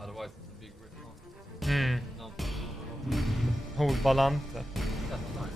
Otherwise it's a big risk. Hmm. no. Hold Balante. Line. huh? That's the line.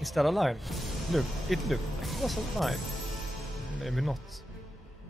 Is that a line? Look, it looked like it was a line. Maybe not.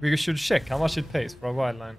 We should check how much it pays for a wild line.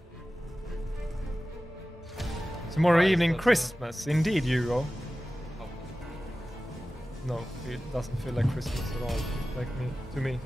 Tomorrow evening, uh, Christmas. Indeed, Hugo. No, it doesn't feel like Christmas at all. Like me, to me.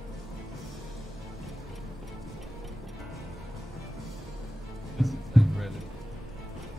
this is like really.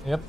Yep.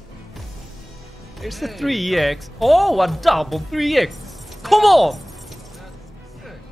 There's the 3x. Oh, a double 3x. Come on!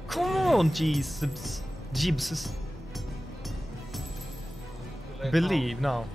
Come on, Jesus. Jesus. Too late Believe now.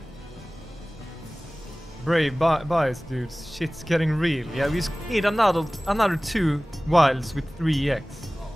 Brave bu- buys, dudes. Shit's getting real. Yeah, we need another another two wilds with 3x. Oh.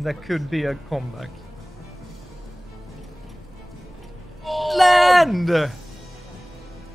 That could be a comeback. Oh! Land!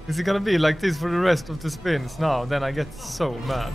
Is it gonna be like this for the rest of the spins now? Then I get so mad.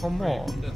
Come on.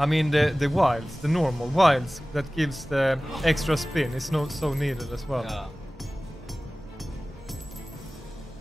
I mean the the wilds, the normal wilds that gives the extra spin is not so needed as well. Yeah.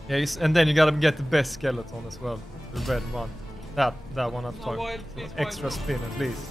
Yeah, and then you gotta get the best skeleton as well, the red one. That that one I'm No talking. so extra wild. spin at least.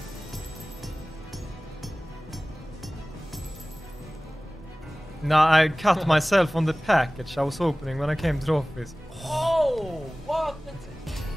Now I cut myself on the package I was opening when I came to the office. Oh?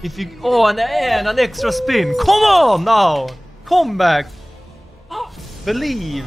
If you oh and, and an extra spin, come on now, come back, believe.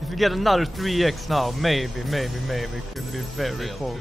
If you get another 3x now, maybe, maybe, maybe it could be very cool.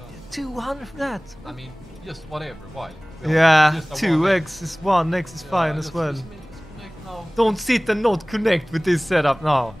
Uh, 250,000. 200 for that. I mean, just whatever. Why? Yeah, 2x is 1x is Yeah, fine as well. just make this connect now. Don't sit and not connect with this setup now.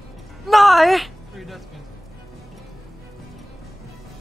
Death eh? spins.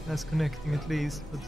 That's connecting at least, but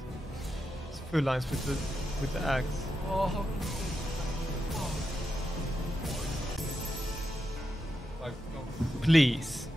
it's full lines with the with the axe. Oh. Please.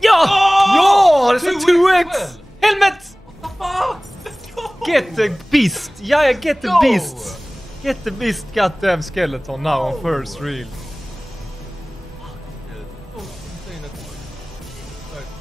Ja! Oh! ja! Det är 2x 2x! väl? Helmet! What the fuck? Let's go! Get the beast! Yeah, yeah, get the Go! beast! Get the beast goddamn skeleton now on first reel.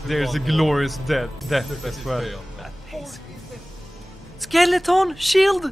There's a glorious death, death at as well. Skeleton! Shield!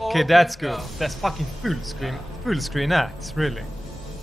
Oh, Okay, that's yeah. good. That's fucking full screen, full screen axe, really.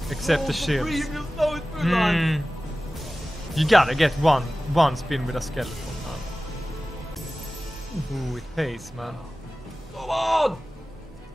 Except Oh, the shields. Previous now it's full line. Mm. You gotta get one one spin with a skeleton, man. Ooh, it pays, man. Come on!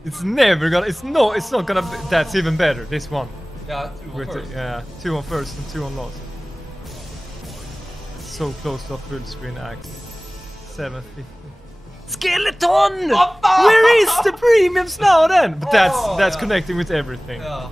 It's never gonna. It's no. It's not gonna. Be, that's even better. This one. Yeah, two on With the, first. yeah, two on first and two on last. So close to a full screen axe. 750. Skeleton! What the- Where is the premiums now then? But that's Oh, that's yeah. connecting with everything. Yeah.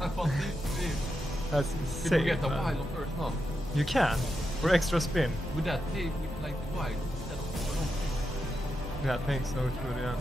I thought this, this. That's Could insane. we get a man. wild on first now? You can for extra spin. Would that pay with like the wild instead of the long Yeah, I think so. It would, yeah.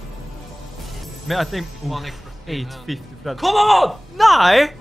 Men I think With oh, one extra spin, 850 for that. Come on! Nej!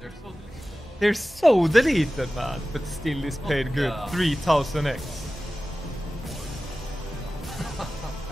They're so delicious. They're so deleted, man. But still is paid good. Yeah. 3000x.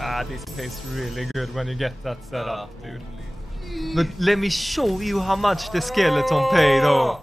Ah, this pays really good when you get that set up, Yeah, dude. holy But let me show you how much the skeleton paid, though.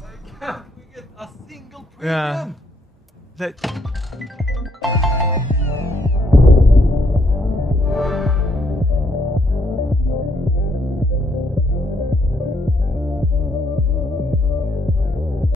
Why can't we get a single Yeah. Let